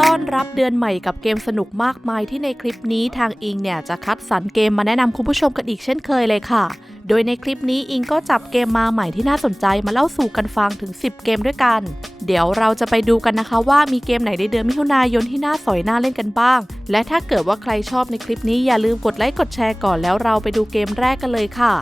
ต้อนรับเดือนใหม่กับเกมสนุกมากมายที่ในคลิปนี้ทางอิงเนี่ยจะคัดสรรเกมมาแนะนำคุณผู้ชมกันอีกเช่นเคยเลยค่ะ โดยในคลิปนี้อิงก็จับเกมมาใหม่ที่น่าสนใจมาเล่าสู่กันฟังถึง 10 เกมด้วยกัน เดี๋ยวเราจะไปดูกันนะคะว่ามีเกมไหนในเดือนมิถุนายนที่น่าสอยน่าเล่นกันบ้าง และถ้าเกิดว่าใครชอบในคลิปนี้อย่าลืมกดไลค์กดแชร์ก่อนแล้วเราไปดูเกมแรกกันเลยค่ะ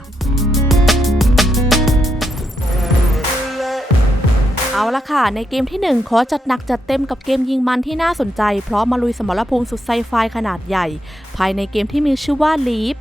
เอาละค่ะ ในเกมที่ 1 ขอจัดหนักจัดเต็มกับเกมยิงมันที่น่าสนใจ เพราะมาลุยสมรภูมิสุดไซไฟขนาดใหญ่ ภายในเกมที่มีชื่อว่า Leap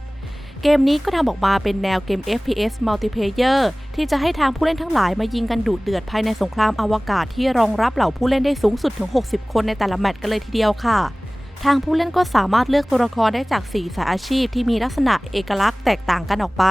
เกมนี้ก็ทำออกมาเป็นแนวเกม FPS Multiplayer ที่จะให้ทางผู้เล่นทั้งหลายมายิงกันดุเดือดภายในสงครามอวกาศที่รองรับเหล่าผู้เล่นได้สูงสุดถึง 60 คนในแต่ละแมตช์กันเลยทีเดียวค่ะ ทางผู้เล่นก็สามารถเลือกตัวละครได้จาก 4 สายอาชีพที่มีลักษณะเอกลักษณ์แตกต่างกันออกไป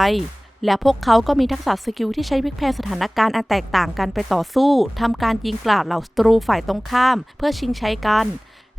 และพวกเขาก็มีทักษะสกิลที่ใช้พลิกแพลงสถานการณ์อันแตกต่างกันไปต่อสู้ทำการยิงกราดเหล่าศัตรูฝ่ายตรงข้าม เพื่อชิงใช้กัน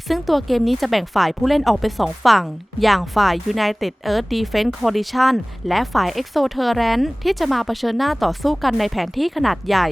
ซึ่งตัวเกมนี้จะแบ่งฝ่ายผู้เล่นออกเป็น 2 ฝั่ง อย่างฝ่าย United Earth Defense Coalition และฝ่าย Exoterran ที่จะมาเผชิญหน้าต่อสู้กันในแผนที่ขนาดใหญ่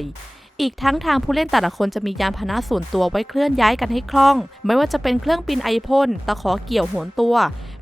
อีกทั้งทางผู้เล่นแต่ละคนจะมียานพาหนะส่วนตัวไว้เคลื่อนย้ายกันให้คล่อง ไม่ว่าจะเป็นเครื่องบินไอพ่นตะขอเกี่ยวโหนตัว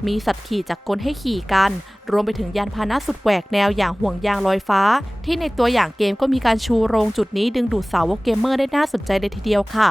มีสัตว์ขี่จากกลให้ขี่กัน รวมไปถึงยานพาหนะสุดแหวกแนวอย่างห่วงยางลอยฟ้า ที่ในตัวอย่างเกมก็มีการชูโรงจุดนี้ดึงดูดสาวกเกมเมอร์ได้น่าสนใจเลยทีเดียวค่ะ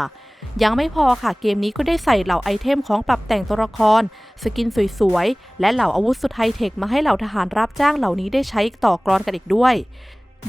ยังไม่พอค่ะเกมนี้ก็ได้ใส่เหล่าไอเทมของปรับแต่งตัวละคร สกินสวยๆ และเหล่าอาวุธสุดไฮเทคมาให้เหล่าทหารรับจ้างเหล่านี้ได้ใช้ต่อกรอนกันอีกด้วย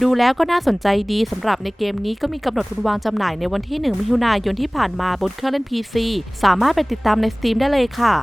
ดูแล้วก็น่าสนใจดีสำหรับในเกมนี้ก็มีกำหนดทุนวางจำหน่ายในวันที่ 1 มิถุนายนที่ผ่านมาบนเครื่องเล่น PC สามารถไปติดตามใน Steam ได้เลยค่ะ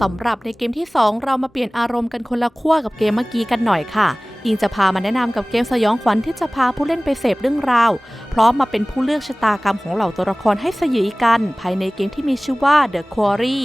สำหรับในเกมที่ 2 เรามาเปลี่ยนอารมณ์กันคนละขั้วกับเกมเมื่อกี้กันหน่อยค่ะ อิงจะพามาแนะนำกับเกมสยองขวัญที่จะพาผู้เล่นไปเสพเรื่องราว พร้อมมาเป็นผู้เลือกชะตากรรมของเหล่าตัวละครให้สยิกัน ภายในเกมที่มีชื่อว่า The Quarry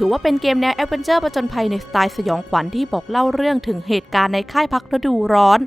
ถือว่าเป็นเกมแนวแอดเวนเจอร์ประจนภัยในสไตล์สยองขวัญที่บอกเล่าเรื่องถึงเหตุการณ์ในค่ายพักฤดูร้อน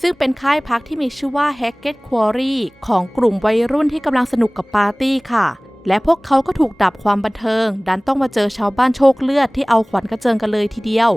ซึ่งเป็นค่ายพักที่มีชื่อว่า Hackett Quarry ของกลุ่มวัยรุ่นที่กำลังสนุกกับปาร์ตี้ค่ะ และพวกเขาก็ถูกดับความบันเทิง ดันต้องมาเจอชาวบ้านโชคเลือดที่เอาขวัญกระเจิงกันเลยทีเดียว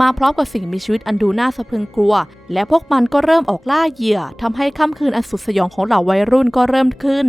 มาพร้อมกับสิ่งมีชีวิตอันดูน่าสะพรึงกลัว และพวกมันก็เริ่มออกล่าเหยื่อทำให้ค่ำคืนอันสุดสยองของเหล่าวัยรุ่นก็เริ่มขึ้น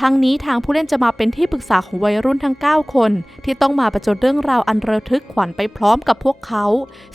ทั้งนี้ทางผู้เล่นจะมาเป็นที่ปรึกษาของวัยรุ่นทั้ง 9 คน ที่ต้องมาประจนเรื่องราวอันระทึกขวัญไปพร้อมกับพวกเขา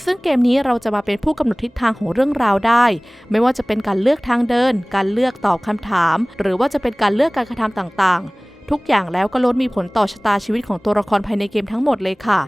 ซึ่งเกมนี้เราจะมาเป็นผู้กำหนดทิศทางของเรื่องราวได้ ไม่ว่าจะเป็นการเลือกทางเดิน การเลือกตอบคำถาม หรือว่าจะเป็นการเลือกการกระทำต่างๆ ทุกอย่างแล้วก็ล้วนมีผลต่อชะตาชีวิตของตัวละครภายในเกมทั้งหมดเลยค่ะ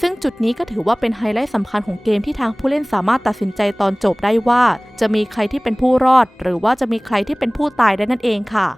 ซึ่งจุดนี้ก็ถือว่าเป็นไฮไลท์สำคัญของเกมที่ทางผู้เล่นสามารถตัดสินใจตอนจบได้ว่า จะมีใครที่เป็นผู้รอด หรือว่าจะมีใครที่เป็นผู้ตายได้นั่นเองค่ะ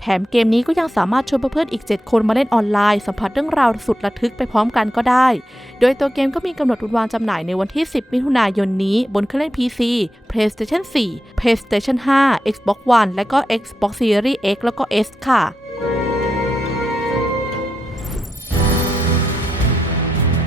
แถมเกมนี้ก็ยังสามารถชวนเพื่อนๆอีก 7 คนมาเล่นออนไลน์สัมผัสเรื่องราวสุดระทึกไปพร้อมกันก็ได้ โดยตัวเกมก็มีกำหนดวางจำหน่ายในวันที่ 10 มิถุนายนนี้บนเครื่องเล่น PC PlayStation 4 PlayStation 5 Xbox One และก็ Xbox Series X แล้วก็ S ค่ะ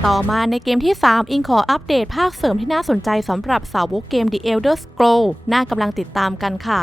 ต่อมาในเกมที่ 3 อิงขออัปเดตภาคเสริมที่น่าสนใจสำหรับสาวกเกม The Elder Scrolls น่ากำลังติดตามกันค่ะ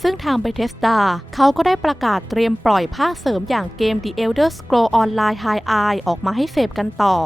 ซึ่งทาง Bethesda เขาก็ได้ประกาศเตรียมปล่อยภาคเสริมอย่างเกม The Elder Scrolls Online High Eye ออกมาให้เสพกันต่อ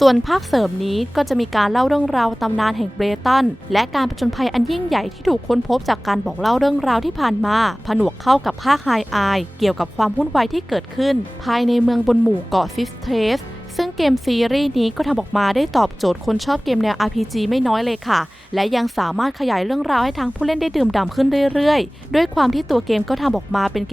ส่วนภาคเสริมนี้ก็จะมีการเล่าเรื่องราวตำนานแห่งเบรตัน และการผจญภัยอันยิ่งใหญ่ที่ถูกค้นพบจากการบอกเล่าเรื่องราวที่ผ่านมา ผนวกเข้ากับภาคไฮไอเกี่ยวกับความวุ่นวายที่เกิดขึ้น ภายในเมืองบนหมู่เกาะซิสเทส ซึ่งเกมซีรีส์นี้ก็ทำออกมาได้ตอบโจทย์คนชอบเกมแนว RPG ไม่น้อยเลยค่ะ และยังสามารถขยายเรื่องราวให้ทางผู้เล่นได้ดื่มด่ำขึ้นเรื่อยๆ ด้วยความที่ตัวเกมก็ทำออกมาเป็นเก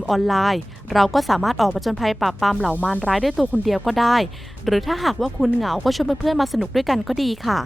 มออนไลน์ เราก็สามารถออกประจนภัยปราบปรามเหล่ามารร้ายได้ตัวคนเดียวก็ได้ หรือถ้าหากว่าคุณเหงาก็ชวนเพื่อนๆมาสนุกด้วยกันก็ดีค่ะ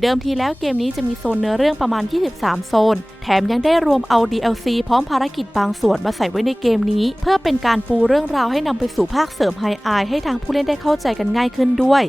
เดิมทีแล้วเกมนี้จะมีโซนเนื้อเรื่องประมาณ 23 โซน แถมยังได้รวมเอา DLC พร้อมภารกิจบางส่วนมาใส่ไว้ในเกมนี้ เพื่อเป็นการปูเรื่องราวให้นำไปสู่ภาคเสริมไฮไอให้ทางผู้เล่นได้เข้าใจกันง่ายขึ้นด้วย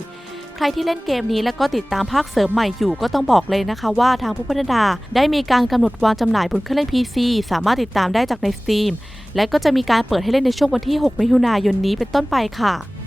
ใครที่เล่นเกมนี้แล้วก็ติดตามภาคเสริมใหม่อยู่ก็ต้องบอกเลยนะคะว่าทางผู้พัฒนาได้มีการกำหนดวางจำหน่ายบนเครื่องเล่น PC สามารถติดตามได้จากใน Steam และก็จะมีการเปิดให้เล่นในช่วงวันที่ 6 มิถุนายนนี้เป็นต้นไปค่ะ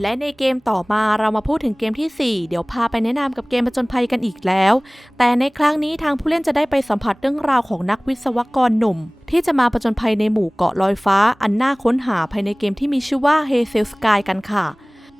และในเกมต่อมาเรามาพูดถึงเกมที่ 4 เดี๋ยวพาไปแนะนำกับเกมผจญภัยกันอีกแล้ว แต่ในครั้งนี้ทางผู้เล่นจะได้ไปสัมผัสเรื่องราวของนักวิศวกรหนุ่ม ที่จะมาผจญภัยในหมู่เกาะลอยฟ้า อันน่าค้นหาภายในเกมที่มีชื่อว่า Hazel Sky กันค่ะ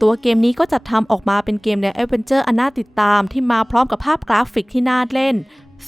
ตัวเกมนี้ก็จัดทำออกมาเป็นเกมแนวแอดเวนเจอร์อันน่าติดตามที่มาพร้อมกับภาพกราฟิกที่น่าเล่น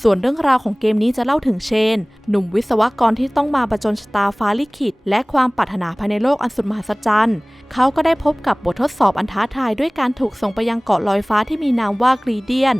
ส่วนเรื่องราวของเกมนี้จะเล่าถึงเชน หนุ่มวิศวกรที่ต้องมาประจนชะตาฟ้าลิขิต และความปรารถนาภายในโลกอันสุดมหัศจรรย์ เขาก็ได้พบกับบททดสอบอันท้าทายด้วยการถูกส่งไปยังเกาะลอยฟ้าที่มีนามว่ากรีเดียน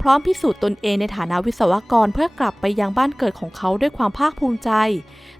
พร้อมพิสูจน์ตนเองในฐานะวิศวกรเพื่อกลับไปยังบ้านเกิดของเขาด้วยความภาคภูมิใจ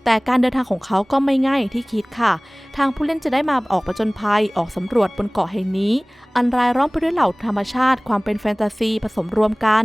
แต่การเดินทางของเขาก็ไม่ง่ายอย่างที่คิดค่ะ ทางผู้เล่นจะได้มาออกประจนภัยออกสำรวจบนเกาะแห่งนี้ อันรายล้อมไปด้วยเหล่าธรรมชาติ ความเป็นแฟนตาซีผสมรวมกัน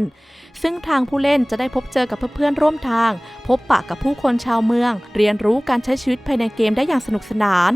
ซึ่งทางผู้เล่นจะได้พบเจอกับเพื่อนๆร่วมทาง พบปะกับผู้คนชาวเมือง เรียนรู้การใช้ชีวิตภายในเกมได้อย่างสนุกสนาน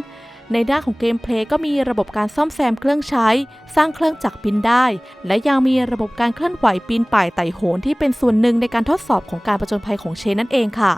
ในด้านของเกมเพลย์ก็มีระบบการซ่อมแซมเครื่องใช้ สร้างเครื่องจักรบินได้ และยังมีระบบการเคลื่อนไหวปีนป่ายไต่โหนที่เป็นส่วนหนึ่งในการทดสอบของการประจนภัยของเชนนั่นเองค่ะ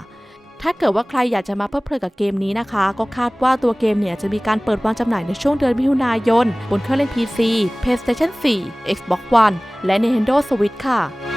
ถ้าเกิดว่าใครอยากจะมาเพลิดเพลินกับเกมนี้นะคะ ก็คาดว่าตัวเกมเนี่ยจะมีการเปิดวางจำหน่ายในช่วงเดือนมิถุนายน บนเครื่องเล่น PC PlayStation 4 Xbox One และ Nintendo Switch ค่ะ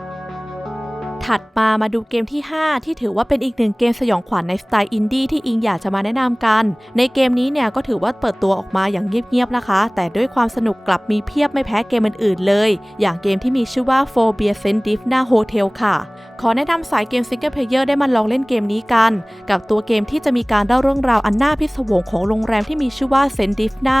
ถัดมามาดูเกมที่ 5 ที่ถือว่าเป็นอีกหนึ่งเกมสยองขวัญในสไตล์อินดี้ที่อิงอยากจะมาแนะนำกัน ในเกมนี้เนี่ยก็ถือว่าเปิดตัวออกมาอย่างเงียบๆนะคะ แต่ด้วยความสนุกกลับมีเพียบไม่แพ้เกมอื่นๆเลย อย่างเกมที่มีชื่อว่า Phobia s e n d i f n a Hotel ค่ะ ขอแนะนำสายเกมซิงเกิลเพลเยอร์ได้มาลองเล่นเกมนี้กัน กับตัวเกมที่จะมีการเล่าเรื่องราวอันน่าพิศวงของโรงแรมที่มีชื่อว่าเซนดิฟนา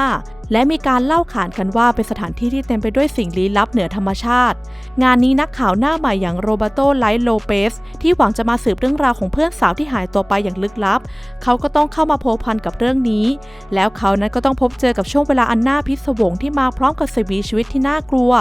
และมีการเล่าขานกันว่าเป็นสถานที่ที่เต็มไปด้วยสิ่งลี้ลับเหนือธรรมชาติ งานนี้นักข่าวหน้าใหม่อย่างโรเบโตไลท์โลเปสที่หวังจะมาสืบเรื่องราวของเพื่อนสาวที่หายตัวไปอย่างลึกลับ เขาก็ต้องเข้ามาโพพันกับเรื่องนี้ แล้วเขานั้นก็ต้องพบเจอกับช่วงเวลาอันน่าพิศวงที่มาพร้อมกับสิ่งมีชีวิตที่น่ากลัว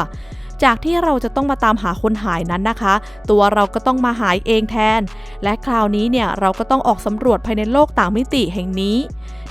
จากที่เราจะต้องมาตามหาคนหายนั้นนะคะ ตัวเราก็ต้องมาหายเองแทน และคราวนี้เนี่ยเราก็ต้องออกสำรวจภายในโลกต่างมิติแห่งนี้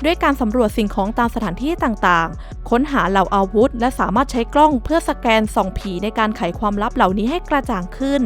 ด้วยการสำรวจสิ่งของตามสถานที่ต่างๆ ค้นหาเหล่าอาวุธ และสามารถใช้กล้องเพื่อสแกนส่องผีในการไขความลับเหล่านี้ให้กระจ่างขึ้น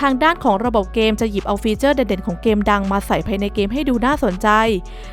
ทางด้านของระบบเกมจะหยิบเอาฟีเจอร์เด่นๆของเกมดังมาใส่ภายในเกมให้ดูน่าสนใจ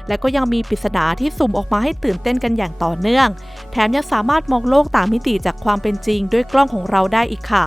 และก็ยังมีปริศนาที่สุ่มออกมาให้ตื่นเต้นกันอย่างต่อเนื่อง แถมยังสามารถมองโลกต่างมิติจากความเป็นจริง ด้วยกล้องของเราได้อีกค่ะ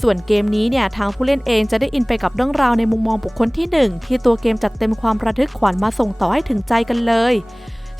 ส่วนเกมนี้เนี่ยทางผู้เล่นเองจะได้อินไปกับเรื่องราวในมุมมองบุคคลที่ 1 ที่ตัวเกมจัดเต็มความระทึกขวัญมาส่งต่อให้ถึงใจกันเลย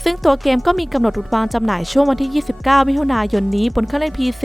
ซึ่งตัวเกมก็มีกำหนดวางจำหน่ายช่วงวันที่ 29 มิถุนายนนี้บนเครื่องเล่น PC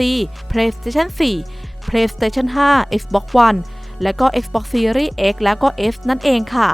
PlayStation 4 PlayStation 5 Xbox One และก็ Xbox Series X แล้วก็ S นั่นเองค่ะ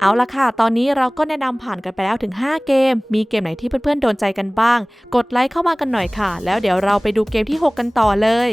เอาละค่ะ ตอนนี้เราก็แนะนำผ่านกันไปแล้วถึง 5 เกม มีเกมไหนที่เพื่อนๆ โดนใจกันบ้าง กดไลค์เข้ามากันหน่อยค่ะ แล้วเดี๋ยวเราไปดูเกมที่ 6 กันต่อเลย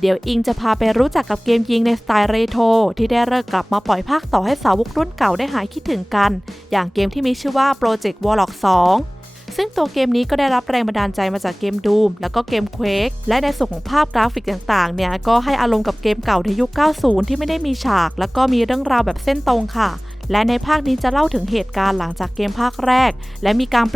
เดี๋ยวอิงจะพาไปรู้จักกับเกมยิงในสไตล์เรโทรที่ได้เลิกกลับมาปล่อยภาคต่อให้สาวกรุ่นเก่าได้หายคิดถึงกัน อย่างเกมที่มีชื่อว่า Project Warlock 2 ซึ่งตัวเกมนี้ก็ได้รับแรงบันดาลใจมาจากเกม Doom แล้วก็เกม Quake และในส่วนของภาพกราฟิกต่างๆ เนี่ย ก็ให้อารมณ์กับเกมเก่าในยุค 90 ที่ไม่ได้มีฉาก แล้วก็มีเรื่องราวแบบเส้นตรงค่ะ และในภาคนี้จะเล่าถึงเหตุการณ์หลังจากเกมภาคแรก และมีการเป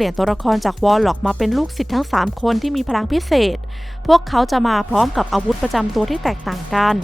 ลี่ยนตัวละครจากวอลล็อกมาเป็นลูกศิษย์ทั้ง 3 คนที่มีพลังพิเศษ พวกเขาจะมาพร้อมกับอาวุธประจำตัวที่แตกต่างกัน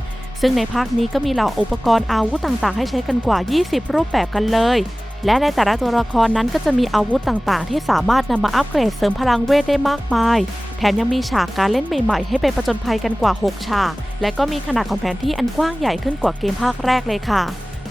ซึ่งในภาคนี้ก็มีเหล่าอุปกรณ์อาวุธต่างๆ ให้ใช้กันกว่า 20 รูปแบบกันเลย และในแต่ละตัวละครนั้นก็จะมีอาวุธต่างๆ ที่สามารถนำมาอัปเกรดเสริมพลังเวทได้มากมาย แถมยังมีฉากการเล่นใหม่ๆ ให้ไปประจนภัยกันกว่า 6 ฉาก และก็มีขนาดของแผนที่อันกว้างใหญ่ขึ้นกว่าเกมภาคแรกเลยค่ะ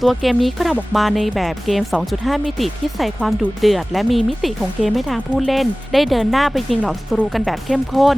ตัวเกมนี้ก็ทำออกมาในแบบเกม 2.5 มิติที่ใส่ความดุเดือด และมีมิติของเกมให้ทางผู้เล่น ได้เดินหน้าไปยิงเหล่าศัตรูกันแบบเข้มข้น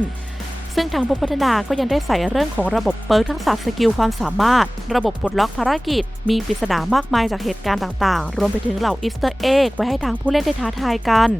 ซึ่งทางผู้พัฒนาก็ยังได้ใส่เรื่องของระบบเปิร์กทักษะสกิลความสามารถ ระบบปลดล็อกภารกิจ มีปริศนามากมายจากเหตุการณ์ต่างๆ รวมไปถึงเหล่าอีสเตอร์เอ็กไว้ให้ทางผู้เล่นได้ท้าทายกัน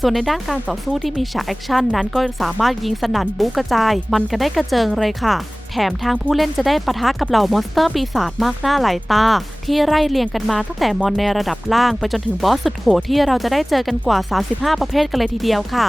ส่วนในด้านการต่อสู้ที่มีฉากแอคชั่นนั้นก็สามารถยิงสนั่นบู๊กระจาย มันกันได้กระเจิงเลยค่ะ แถมทางผู้เล่นจะได้ปะทะกับเหล่ามอนสเตอร์ปีศาจมากหน้าหลายตา ที่ไล่เรียงกันมาตั้งแต่มอนในระดับล่าง ไปจนถึงบอสสุดโหดที่เราจะได้เจอกันกว่า 35 ประเภทกันเลยทีเดียวค่ะ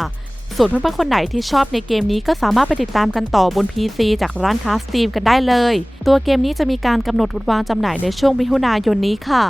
ส่วนเพื่อนๆคนไหนที่ชอบในเกมนี้ก็สามารถไปติดตามกันต่อบน PC จากร้านค้าสตรีมกันได้เลย ตัวเกมนี้จะมีการกำหนดวางจำหน่ายในช่วงมิถุนายนนี้ค่ะ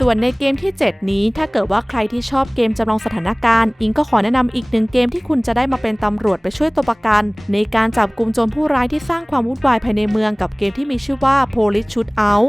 ส่วนในเกมที่ 7 นี้ถ้าเกิดว่าใครที่ชอบเกมจำลองสถานการณ์ อิงก็ขอแนะนำอีกหนึ่งเกมที่คุณจะได้มาเป็นตำรวจไปช่วยตัวประกัน ในการจับกลุ่มโจรผู้ร้ายที่สร้างความวุ่นวายภายในเมืองกับเกมที่มีชื่อว่า Police Shootout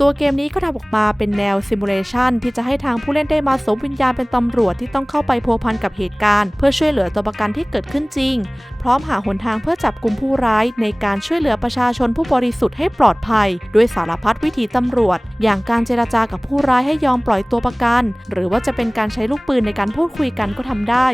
ตัวเกมนี้ก็ทำออกมาเป็นแนวซิมูเลชันที่จะให้ทางผู้เล่นได้มาสวมวิญญาณเป็นตำรวจที่ต้องเข้าไปพัวพันกับเหตุการณ์ เพื่อช่วยเหลือตัวประกันที่เกิดขึ้นจริง พร้อมหาหนทางเพื่อจับกลุ่มผู้ร้าย ในการช่วยเหลือประชาชนผู้บริสุทธิ์ให้ปลอดภัย ด้วยสารพัดวิธีตำรวจ อย่างการเจรจากับผู้ร้ายให้ยอมปล่อยตัวประกัน หรือว่าจะเป็นการใช้ลูกปืนในการพูดคุยกันก็ทำได้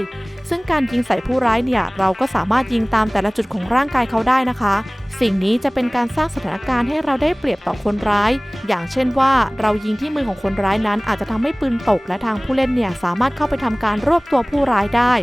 ซึ่งการยิงใส่ผู้ร้ายเนี่ยเราก็สามารถยิงตามแต่ละจุดของร่างกายเขาได้นะคะ สิ่งนี้จะเป็นการสร้างสถานการณ์ให้เราได้เปรียบต่อคนร้าย อย่างเช่นว่า เรายิงที่มือของคนร้ายนั้นอาจจะทำให้ปืนตก และทางผู้เล่นเนี่ยสามารถเข้าไปทำการรวบตัวผู้ร้ายได้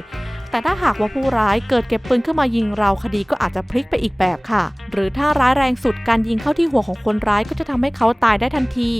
แต่ถ้าหากว่าผู้ร้ายเกิดเก็บปืนขึ้นมายิงเราคดีก็อาจจะพลิกไปอีกแบบค่ะ หรือถ้าร้ายแรงสุดการยิงเข้าที่หัวของคนร้ายก็จะทำให้เขาตายได้ทันที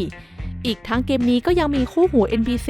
อีกทั้งเกมนี้ก็ยังมีคู่หู NPC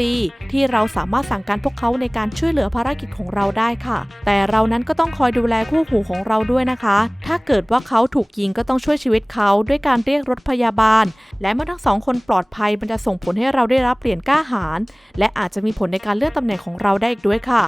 ที่เราสามารถสั่งการพวกเขาในการช่วยเหลือภารกิจของเราได้ค่ะ แต่เรานั้นก็ต้องคอยดูแลคู่หูของเราด้วยนะคะ ถ้าเกิดว่าเขาถูกยิงก็ต้องช่วยชีวิตเขาด้วยการเรียกรถพยาบาล และเมื่อทั้งสองคนปลอดภัยมันจะส่งผลให้เราได้รับเปลี่ยนกล้าหาญและอาจจะมีผลในการเลื่อนตำแหน่งของเราได้อีกด้วยค่ะ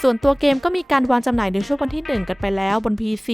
ส่วนตัวเกมก็มีการวางจำหน่ายในช่วงวันที่ 1 กันไปแล้วบน PC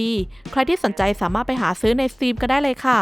ใครที่สนใจสามารถไปหาซื้อใน Steam ก็ได้เลยค่ะ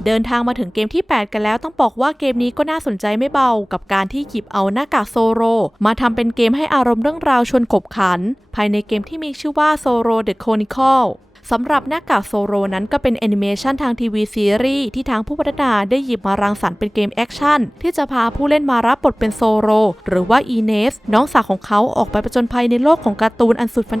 เดินทางมาถึงเกมที่ 8 กันแล้วต้องบอกว่าเกมนี้ก็น่าสนใจไม่เบา กับการที่หยิบเอาหน้ากากโซโร มาทำเป็นเกมให้อารมณ์เรื่องราวชวนขบขัน ภายในเกมที่มีชื่อว่า Zoro The Chronicle สำหรับหน้ากากโซโรนั้นก็เป็นแอนิเมชันทางทีวีซีรีส์ที่ทางผู้พัฒนาได้หยิบมารังสรรค์เป็นเกมแอคชั่น ที่จะพาผู้เล่นมารับบทเป็นโซโร หรือว่าอีเนส น้องสาวของเขาออกไปประจนภัยในโลกของการ์ตูนอันสุดแฟน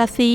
ตาซี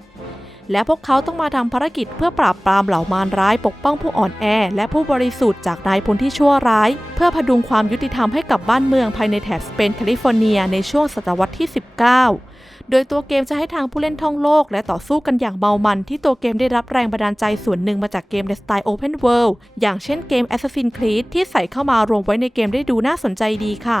และพวกเขาต้องมาทำภารกิจเพื่อปราบปรามเหล่ามารร้ายปกป้องผู้อ่อนแอ และผู้บริสุทธิ์จากนายพลที่ชั่วร้าย เพื่อพดุงความยุติธรรมให้กับบ้านเมืองภายในแถบสเปนแคลิฟอร์เนียในช่วงศตวรรษที่ 19 โดยตัวเกมจะให้ทางผู้เล่นท่องโลก และต่อสู้กันอย่างเมามัน ที่ตัวเกมได้รับแรงบันดาลใจส่วนหนึ่งมาจากเกมในสไตล์ Open World อย่างเช่นเกม Assassin's Creed ที่ใส่เข้ามารวมไว้ในเกมได้ดูน่าสนใจดีค่ะ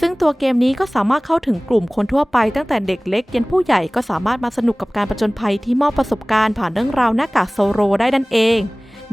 ซึ่งตัวเกมนี้ก็สามารถเข้าถึงกลุ่มคนทั่วไปตั้งแต่เด็กเล็กยันผู้ใหญ่ก็สามารถมาสนุกกับการประจนภัยที่มอบประสบการณ์ผ่านเรื่องราวหน้ากากโซโรได้นั่นเอง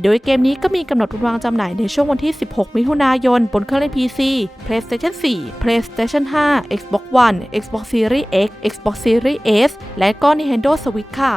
โดยเกมนี้ก็มีกำหนดวางจำหน่ายในช่วงวันที่ 16 มิถุนายน บนเครื่องเล่น PC PlayStation 4 PlayStation 5 Xbox One Xbox Series X Xbox Series S และก็ Nintendo Switch ค่ะ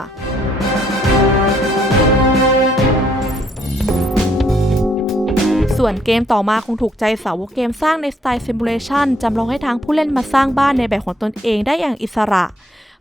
ส่วนเกมต่อมาคงถูกใจสาวกเกมสร้างในสไตล์ซิมูเลชันจำลองให้ทางผู้เล่นมาสร้างบ้านในแบบของตนเองได้อย่างอิสระ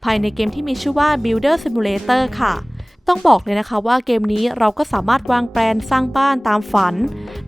ภายในเกมที่มีชื่อว่า Builder Simulator ค่ะ ต้องบอกเลยนะคะว่าเกมนี้เราก็สามารถวางแปลนสร้างบ้านตามฝัน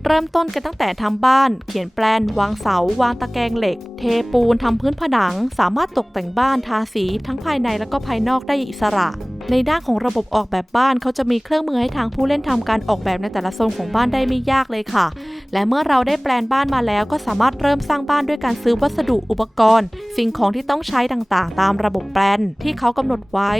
เริ่มต้นกันตั้งแต่ทำบ้าน เขียนแปลน วางเสา วางตะแกรงเหล็ก เทปูนทำพื้นผนัง สามารถตกแต่งบ้านทาสีทั้งภายในและก็ภายนอกได้อิสระ ในด้านของระบบออกแบบบ้านเขาจะมีเครื่องมือให้ทางผู้เล่นทำการออกแบบในแต่ละโซนของบ้านได้ไม่ยากเลยค่ะ และเมื่อเราได้แปลนบ้านมาแล้ว ก็สามารถเริ่มสร้างบ้านด้วยการซื้อวัสดุอุปกรณ์ สิ่งของที่ต้องใช้ต่างๆ ตามระบบแปลนที่เขากำหนดไว้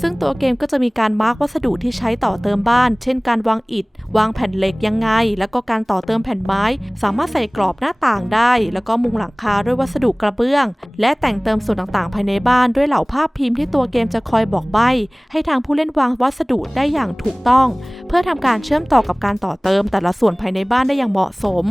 ซึ่งตัวเกมก็จะมีการมาร์กวัสดุที่ใช้ต่อเติมบ้าน เช่นการวางอิฐ วางแผ่นเหล็กยังไง แล้วก็การต่อเติมแผ่นไม้ สามารถใส่กรอบหน้าต่างได้ แล้วก็มุงหลังคาด้วยวัสดุกระเบื้อง และแต่งเติมส่วนต่างๆ ภายในบ้านด้วยเหล่าภาพพิมพ์ที่ตัวเกมจะคอยบอกใบ้ให้ทางผู้เล่นวางวัสดุได้อย่างถูกต้อง เพื่อทำการเชื่อมต่อกับการต่อเติมแต่ละส่วนภายในบ้านได้อย่างเหมาะสม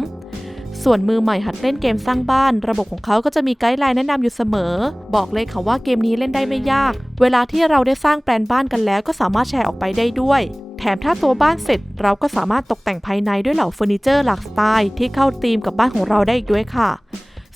ส่วนมือใหม่หัดเล่นเกมสร้างบ้าน ระบบของเขาก็จะมีไกด์ไลน์แนะนำอยู่เสมอ บอกเลยค่ะว่าเกมนี้เล่นได้ไม่ยาก เวลาที่เราได้สร้างแปลนบ้านกันแล้วก็สามารถแชร์ออกไปได้ด้วย แถมถ้าตัวบ้านเสร็จ เราก็สามารถตกแต่งภายในด้วยเหล่าเฟอร์นิเจอร์หลากสไตล์ที่เข้าธีมกับบ้านของเราได้อีกด้วยค่ะ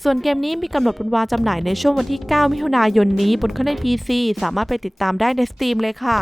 ส่วนเกมนี้มีกำหนดวันวางจำหน่ายในช่วงวันที่ 9 มิถุนายนนี้บนเครื่องเล่น PC สามารถไปติดตามได้ใน Steam เลยค่ะ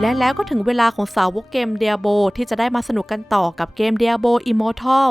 และแล้วก็ถึงเวลาของสาวกเกม Diablo ที่จะได้มาสนุกกันต่อกับเกม Diablo Immortal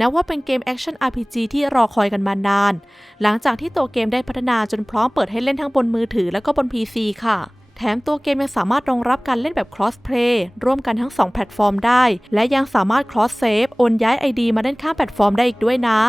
นับว่าเป็นเกมแอคชั่น RPG ที่รอคอยกันมานาน หลังจากที่ตัวเกมได้พัฒนาจนพร้อมเปิดให้เล่นทั้งบนมือถือและก็บน PC ค่ะ แถมตัวเกมยังสามารถรองรับการเล่นแบบ cross play ร่วมกันทั้ง 2 แพลตฟอร์มได้ และยังสามารถ cross save โอนย้าย ID มาเล่นข้ามแพลตฟอร์มได้อีกด้วยนะ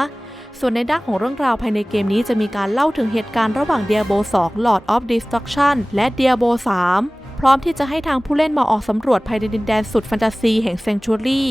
ส่วนในด้านของเรื่องราวภายในเกมนี้จะมีการเล่าถึงเหตุการณ์ระหว่าง Diablo 2 Lord of Destruction และ Diablo 3 พร้อมที่จะให้ทางผู้เล่นมาออกสำรวจภายในดินแดนสุดแฟนตาซีแห่ง Sanctuary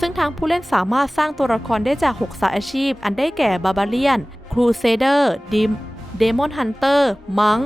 ซึ่งทางผู้เล่นสามารถสร้างตัวละครได้จาก 6 สายอาชีพ อันได้แก่ Barbarian Crusader Dim Demon Hunter Monk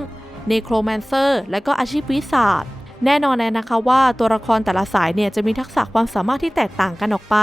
Necromancer และก็อาชีพวิสาดแน่นอนเลยนะคะว่าตัวละครแต่ละสายเนี่ยจะมีทักษะความสามารถที่แตกต่างกันออกไป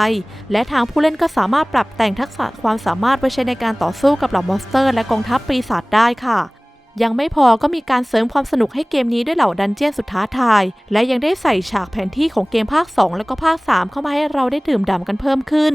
และทางผู้เล่นก็สามารถปรับแต่งทักษะความสามารถไว้ใช้ในการต่อสู้กับเหล่ามอนสเตอร์ และกองทัพปีศาจได้ค่ะ ยังไม่พอก็มีการเสริมความสนุกให้เกมนี้ด้วยเหล่าดันเจี้ยนสุดท้าทาย และยังได้ใส่ฉากแผนที่ของเกมภาค 2 แล้วก็ภาค 3 เข้ามาให้เราได้ดื่มด่ำกันเพิ่มขึ้น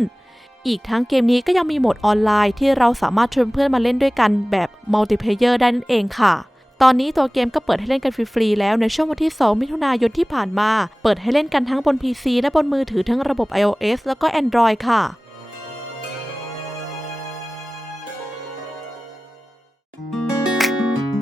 อีกทั้งเกมนี้ก็ยังมีโหมดออนไลน์ที่เราสามารถชวนเพื่อนมาเล่นด้วยกันแบบมัลติเพเยอร์ได้นั่นเองค่ะตอนนี้ตัวเกมก็เปิดให้เล่นกันฟรีๆแล้วในช่วงวันที่ 2 มิถุนายนที่ผ่านมา เปิดให้เล่นกันทั้งบน PC และบนมือถือทั้งระบบ iOS แล้วก็ Android ค่ะ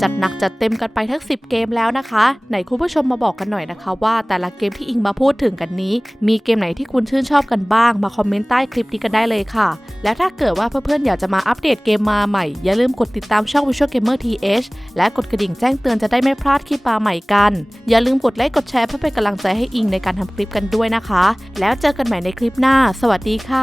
จัดหนักจัดเต็มกันไปทั้ง 10 เกมแล้วนะคะ ไหนคุณผู้ชมมาบอกกันหน่อยนะคะ ว่าแต่ละเกมที่อิงมาพูดถึงกันนี้ มีเกมไหนที่คุณชื่นชอบกันบ้าง มาคอมเมนต์ใต้คลิปนี้กันได้เลยค่ะ และถ้าเกิดว่าเพื่อนๆอยากจะมาอัปเดตเกมมาใหม่ อย่าลืมกดติดตามช่อง Visual Gamer TH และกดกระดิ่งแจ้งเตือนจะได้ไม่พลาดคลิปมาใหม่กัน อย่าลืมกดไลค์กดแชร์เพื่อเป็นกำลังใจให้อิงในการทำคลิปกันด้วยนะคะ แล้วเจอกันใหม่ในคลิปหน้า สวัสดีค่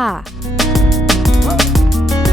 ะ